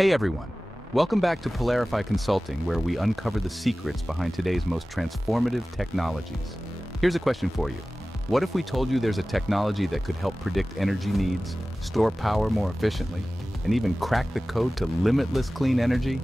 Hey everyone, welcome back to Polarify Consulting where we uncover the secrets behind today's most transformative technologies. Here's a question for you. What if we told you there's a technology that could help predict energy needs, store power more efficiently, and even crack the code to limitless clean energy?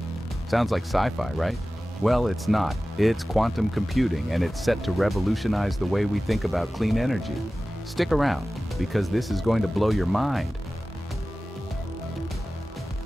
Sounds like sci-fi, right? Well, it's not. It's quantum computing, and it's set to revolutionize the way we think about clean energy. Stick around, because this is going to blow your mind.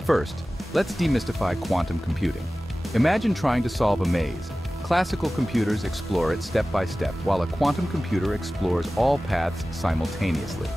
First, let's demystify quantum computing. Imagine trying to solve a maze. Classical computers explore it step by step, while a quantum computer explores all paths simultaneously.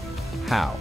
How?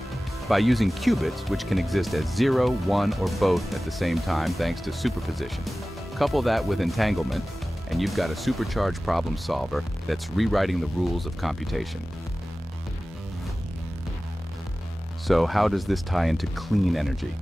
By using qubits, which can exist as 0, 1, or both at the same time thanks to superposition. Couple that with entanglement, and you've got a supercharged problem solver that's rewriting the rules of computation. So how does this tie into clean energy?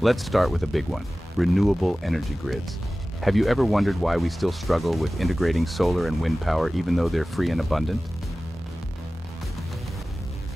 Let's start with a big one, renewable energy grids. Have you ever wondered why we still struggle with integrating solar and wind power even though they're free and abundant?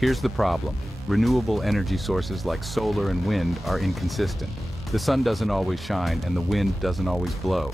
Here's the problem. Renewable energy sources like solar and wind are inconsistent. The sun doesn't always shine and the wind doesn't always blow.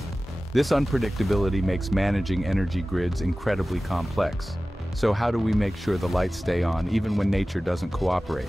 This unpredictability makes managing energy grids incredibly complex. So how do we make sure the lights stay on even when nature doesn't cooperate?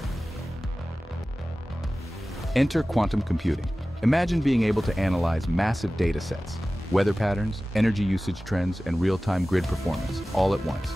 Enter quantum computing. Imagine being able to analyze massive data sets, weather patterns, energy usage trends, and real-time grid performance, all at once.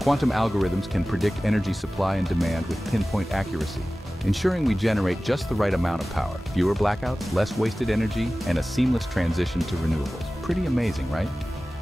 Quantum algorithms can predict energy supply and demand with pinpoint accuracy, ensuring we generate just the right amount of power, fewer blackouts, less wasted energy, and a seamless transition to renewables. Pretty amazing, right?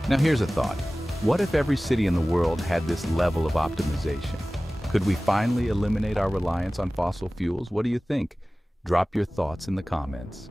Now here's a thought. What if every city in the world had this level of optimization? Could we finally eliminate our reliance on fossil fuels? What do you think? Drop your thoughts in the comments.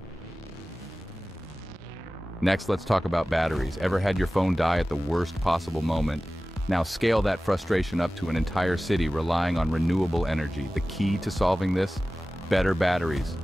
Next, let's talk about batteries. Ever had your phone die at the worst possible moment? Now scale that frustration up to an entire city relying on renewable energy. The key to solving this? Better batteries.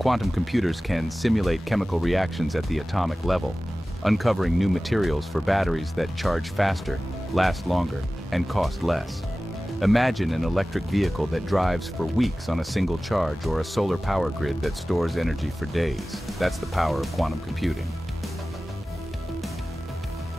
Quantum computers can simulate chemical reactions at the atomic level, uncovering new materials for batteries that charge faster, last longer, and cost less. Imagine an electric vehicle that drives for weeks on a single charge or a solar power grid that stores energy for days. That's the power of quantum computing.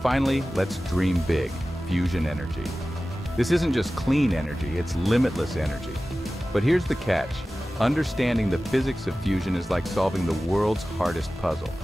Finally, let's dream big, fusion energy. This isn't just clean energy, it's limitless energy. But here's the catch. Understanding the physics of fusion is like solving the world's hardest puzzle.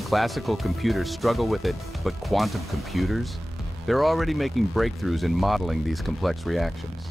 Classical computers struggle with it, but quantum computers? They're already making breakthroughs in modeling these complex reactions.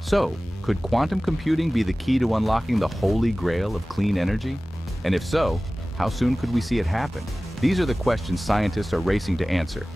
So, could quantum computing be the key to unlocking the holy grail of clean energy? And if so, how soon could we see it happen? These are the questions scientists are racing to answer.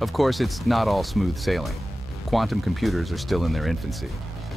Of course, it's not all smooth sailing. Quantum computers are still in their infancy.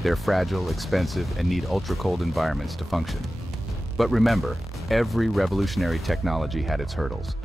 They're fragile, expensive, and need ultra-cold environments to function. But remember, every revolutionary technology had its hurdles.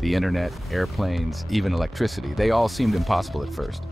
The internet, airplanes, even electricity, they all seemed impossible at first.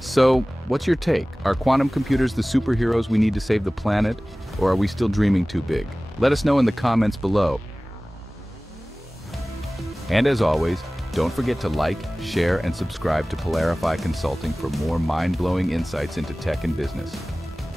So, what's your take? Are quantum computers the superheroes we need to save the planet, or are we still dreaming too big? Let us know in the comments below. And as always, don't forget to like, share, and subscribe to Polarify Consulting for more mind-blowing insights into tech and business.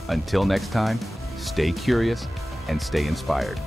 Until next time, stay curious and stay inspired.